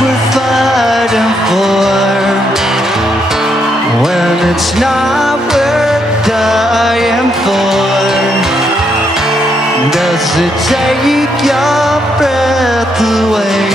we're fighting for when it's not worth dying for? Does it take your breath away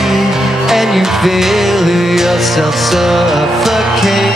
and you feel yourself suffocating?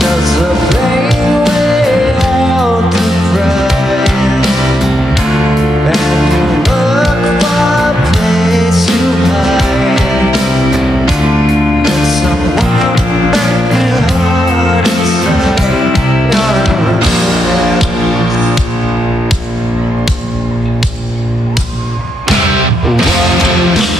Does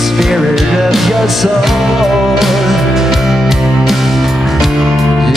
spirit of your soul.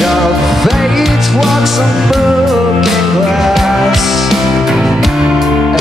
Your fate walks on broken glass.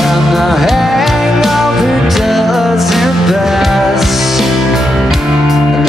And the hangover doesn't pass.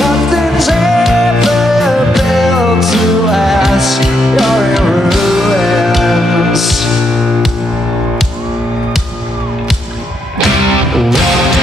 Nothing's ever built to last. You're in ruins. Twenty-one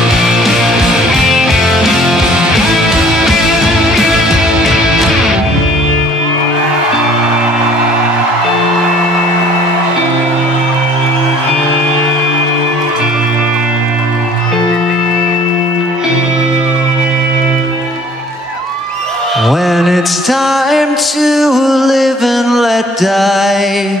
it's time to live and let die,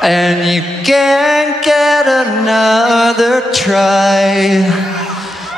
and you can't get another try,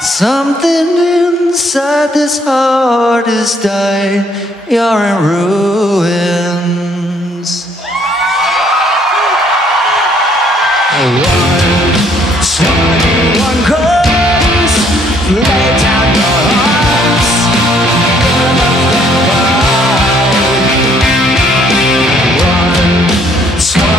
something inside this heart has died. You're in ruins. Oh, One,